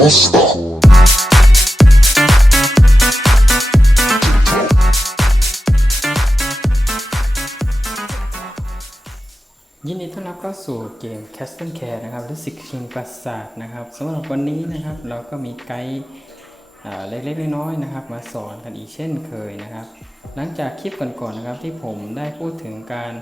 Monster. ยินดีต้อนรับเข้าสู่เกม Castle Care นะครับหรือสิกชิงปราสาทนะครับสำหรับวันนี้นะครับเราก็มีไกด์เล็กๆน้อยๆนะครับ มาสอนกันอีกเช่นเคยนะครับ หลังจากคลิปก่อนๆนะครับที่ผมได้พูดถึงการ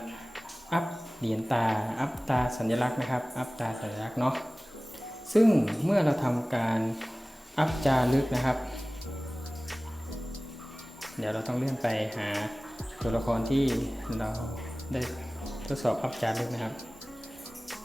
อัพเหรียญตา อัพตาสัญลักษณ์นะครับ อัพตาสัญลักษณ์เนาะ ซึ่งเมื่อเราทำการอัพจารึกนะครับ เดี๋ยวเราต้องเลื่อนไปหาตัวละครที่เราได้ทดสอบอัพจารึกนะครับ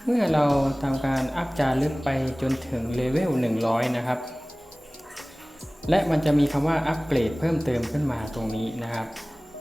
เมื่อเราทำการอัพจารึกไปจนถึงเลเวล100 นะครับ และมันจะมีคำว่าอัปเกรดเพิ่มเติมขึ้นมาตรงนี้นะครับ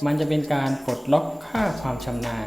มันจะเป็นการปลดล็อกค่าความชำนาญ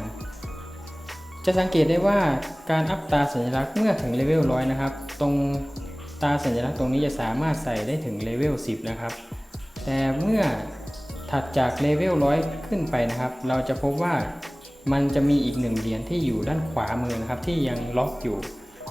จะสังเกตได้ว่าการอัพตาสัญลักษณ์เมื่อถึงเลเวล100นะครับ ตรงตาสัญลักษณ์ตรงนี้จะสามารถใส่ได้ถึงเลเวล10 นะครับ แต่เมื่อถัดจากเลเวล100ขึ้นไปนะครับ เราจะพบว่ามันจะมีอีกหนึ่งเหรียญที่อยู่ด้านขวามือนะครับ ที่ยังล็อกอยู่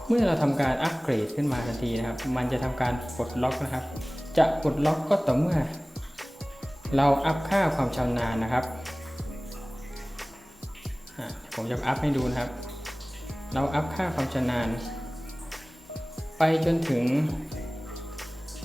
เมื่อเราทำการอัปเกรดขึ้นมาทันทีนะครับ มันจะทำการปลดล็อกนะครับ จะปลดล็อกก็ต่อเมื่อ เราอัพค่าความชำนาญนะครับ ผมจะอัพให้ดูนะครับ เราอัพค่าความชำนาญ ไปจนถึง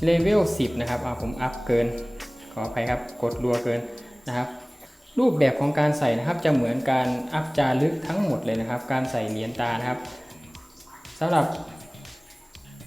เลเวล 10 นะครับเอาผมอัพเกิน ขออภัยครับ กดรัวเกินนะครับ รูปแบบของการใส่นะครับจะเหมือนการอัพจารึกทั้งหมดเลยนะครับ การใส่เหรียญตานะครับสำหรับ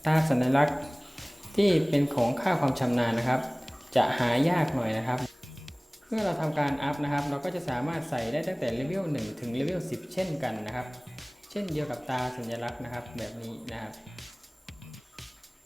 ตาสัญลักษณ์ที่เป็นของค่าความชำนาญนะครับ จะหายากหน่อยนะครับ มื่อเราทำการอัพนะครับ เราก็จะสามารถใส่ได้ตั้งแต่เลเวล1ถึงเลเวล10 เช่นกันนะครับ เช่นเดียวกับตาสัญลักษณ์นะครับแบบนี้นะครับ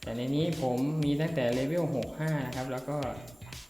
แต่ในนี้ผมมีตั้งแต่เลเวล65 นะครับ แล้วก็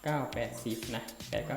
9 80นะ 8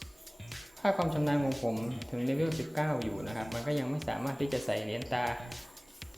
90ค่าความชำนาญของผมถึงเลเวล 19 อยู่นะครับ มันก็ยังไม่สามารถที่จะใส่เหรียญตา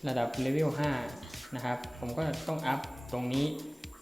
ระดับเลเวล 5 นะครับ ผมก็ต้องอัพตรงนี้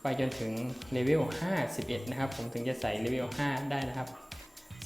ไปจนถึงเลเวล 51 นะครับ ผมถึงจะใส่เลเวล 5 ได้นะครับ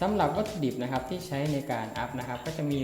สำหรับวัตถุดิบนะครับที่ใช้ในการอัพนะครับ ก็จะมี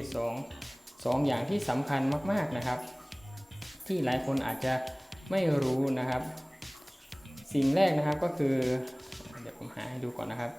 2 2 อย่างที่สำคัญมากๆนะครับ ที่หลายคนอาจจะไม่รู้นะครับ สิ่งแรกนะครับก็คือ เดี๋ยวผมหาให้ดูก่อนนะครับ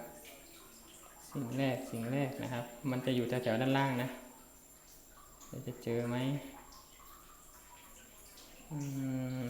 สิ่งแรกสิ่งแรกนะครับ มันจะอยู่แถวๆด้านล่างนะเดี๋ยวจะเจอไหมอืม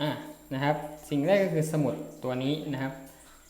อะ นะครับ สิ่งแรกก็คือสมุดตัวนี้นะครับ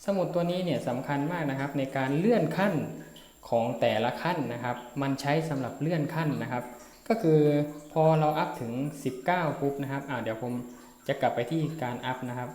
สมุดตัวนี้เนี่ยสำคัญมากนะครับในการเลื่อนขั้นของแต่ละขั้นนะครับ มันใช้สำหรับเลื่อนขั้นนะครับ ก็คือพอเราอัพถึง 19ปุ๊บนะครับอ่าเดี๋ยวผมจะกลับไปที่การอัพนะครับ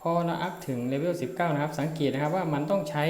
พอเราอัพถึงเลเวล19 นะครับ สังเกตนะครับว่ามันต้องใช้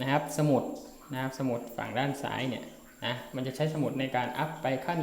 นะครับสมุดนะครับสมุดฝั่งด้านซ้ายเนี่ยนะมันจะใช้สมุดในการอัพไปขั้น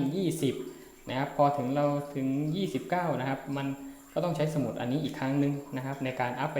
20 นะครับ พอถึงเราถึง 29 นะครับ มัน ก็ต้องใช้สมุดอันนี้อีกครั้งหนึ่งนะครับ ในการอัพไป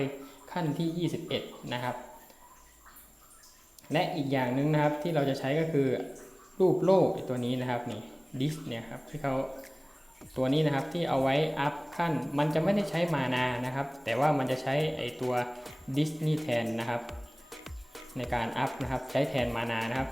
ขั้นที่ 21 นะครับ และอีกอย่างหนึ่งนะครับที่เราจะใช้ก็คือรูปโล่ไอ้ตัวนี้นะครับนี่ดิสเนี่ยครับที่เขาตัวนี้นะครับที่เอาไว้อัพขั้นมันจะไม่ได้ใช้มานานะครับ แต่ว่ามันจะใช้ไอตัวดิสนี่แทนนะครับ ในการอัพนะครับใช้แทนมานานะครับ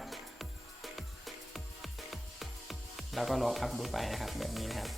แล้วก็ลองอัพดูไปนะครับแบบนี้นะครับ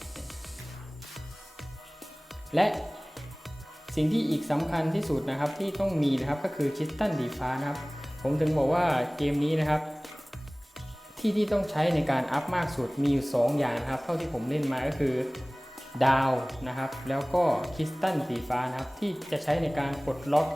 และสิ่งที่อีกสำคัญที่สุดนะครับที่ต้องมีนะครับก็คือคิสตันดีฟ้านะครับ ผมถึงบอกว่าเกมนี้นะครับ ที่ที่ต้องใช้ในการอัพมากสุดมีอยู่ 2 อย่างนะครับ เท่าที่ผมเล่นมาก็คือดาวนะครับ แล้วก็คริสตัลสีฟ้านะครับ ที่จะใช้ในการปลดล็อก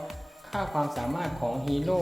ค่าความสามารถของฮีโร่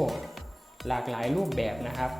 หลากหลายรูปแบบนะครับ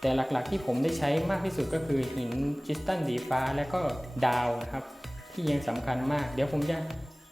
แต่หลักๆที่ผมได้ใช้มากที่สุดก็คือหินคริสตัลสีฟ้าและก็ดาวนะครับ ที่ยังสำคัญมาก เดี๋ยวผมจะ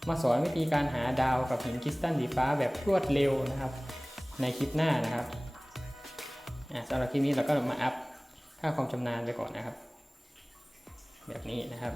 มาสอนวิธีการหาดาวกับหินคริสตัลสีฟ้าแบบรวดเร็วนะครับ ในคลิปหน้านะครับสำหรับคลิปนี้เราก็มาอัพค่าความชำนาญไปก่อนนะครับ แบบนี้นะครับ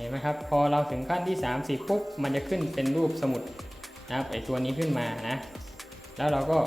เห็นไหมครับพอเราถึงขั้นที่ 30ปุ๊บมันจะขึ้นเป็นรูปสมุดนะครับไอตัวนี้ขึ้นมานะ แล้วเราก็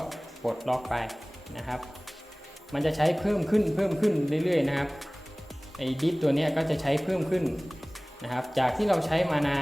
ปลดล็อกไปนะครับ มันจะใช้เพิ่มขึ้นเพิ่มขึ้นเรื่อยๆนะครับ ไอ้ดิสตัวนี้ก็จะใช้เพิ่มขึ้นนะครับจากที่เราใช้มานา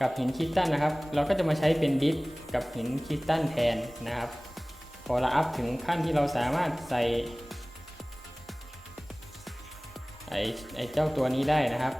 กับหินคิสตัลนะครับ เราก็จะมาใช้เป็นดิสกับหินคิสตัลแทนนะครับ พอเราอัพถึงขั้นที่เราสามารถใส่ไอ้ไอ้เจ้าตัวนี้ได้นะครับ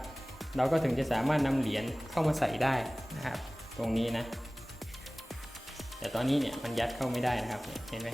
เราก็ถึงจะสามารถนำเหรียญเข้ามาใส่ได้นะครับ ตรงนี้นะ แต่ตอนนี้เนี่ยมันยัดเข้าไม่ได้นะครับเห็นไหม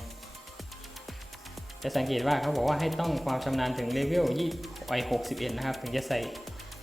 จะสังเกตว่าเขาบอกว่าให้ต้องความชำนาญถึงเลเวลยี่ไอหกสิบเอ็ดนะครับถึงจะใส่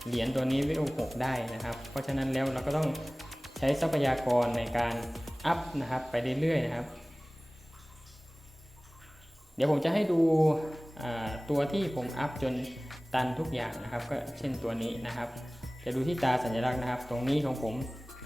เหรียญตัวนี้เลเวลหกได้นะครับ เพราะฉะนั้นแล้วเราก็ต้องใช้ทรัพยากรในการอัพนะครับไปเรื่อยๆนะครับ เดี๋ยวผมจะให้ดูตัวที่ผมอัพจนตันทุกอย่างนะครับ ก็เช่นตัวนี้นะครับ จะดูที่ตาสัญลักษณ์นะครับ ตรงนี้ของผม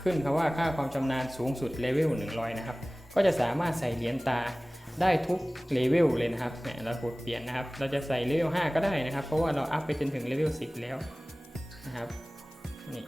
ขึ้นคำว่าค่าความชำนาญสูงสุดเลเวล100 นะครับ ก็จะสามารถใส่เหรียญตา ได้ทุกเลเวลเลยนะครับเนี่ยเรากดเปลี่ยนนะครับ เราจะใส่เลเวล5ก็ได้นะครับ เพราะว่าเราอัพไปจนถึงเลเวล10 แล้วนะครับนี่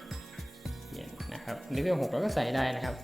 เปลี่ยนนะครับเลเวล6เราก็ใส่ได้นะครับ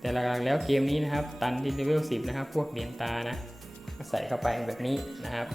แต่หลักๆแล้วเกมนี้นะครับ ตันที่เลเวล10 นะครับ พวกเหรียญตานะก็ใส่เข้าไปแบบนี้นะครับ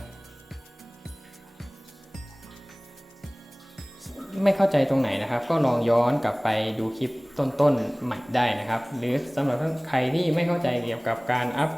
ไม่เข้าใจตรงไหนนะครับ ก็ลองย้อนกลับไปดูคลิปต้นๆใหม่ได้นะครับ หรือสำหรับใครที่ไม่เข้าใจเกี่ยวกับการอัพ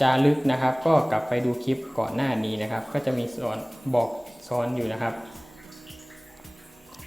จารึกนะครับ ก็กลับไปดูคลิปก่อนหน้านี้นะครับ ก็จะมีสอนบอกสอนอยู่นะครับ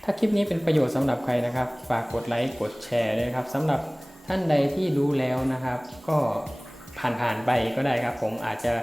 ถ้าคลิปนี้เป็นประโยชน์สำหรับใครนะครับ ฝากกดไลค์กดแชร์ด้วยครับสำหรับท่านใดที่รู้แล้วนะครับ ก็ผ่านๆไปก็ได้ครับ ผมอาจจะ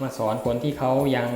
มาสอนคนที่เขายัง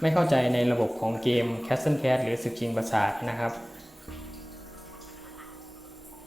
ไม่เข้าใจในระบบของเกม Castle Cat หรือศึกชิงประสาทนะครับ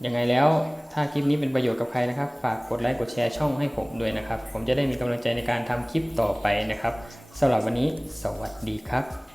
ยังไงแล้วถ้าคลิปนี้เป็นประโยชน์กับใครนะครับ ฝากกดไลค์กดแชร์ช่องให้ผมด้วยนะครับ ผมจะได้มีกำลังใจในการทำคลิปต่อไปนะครับสำหรับวันนี้ สวัสดีครับ